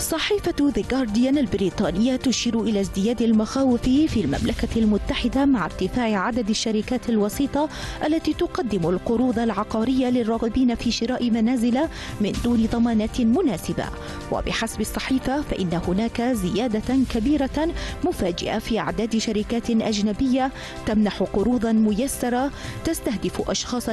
صحيفة ذا جارديان البريطانية تشير إلى ازدياد المخاوف في المملكة المتحدة مع ارتفاع عدد الشركات الوسيطة التي تقدم القروض العقارية للراغبين في شراء منازل من دون ضمانات مناسبة. وبحسب الصحيفة فإن هناك زيادة كبيرة مفاجئة في أعداد شركات أجنبية تمنح قروضا ميسرة تستهدف أشخاصا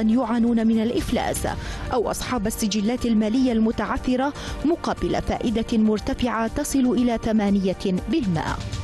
يعانون من الإفلاس أو أصحاب السجلات المالية المتعثرة مقابل فائدة مرتفعة. تصل إلى 8%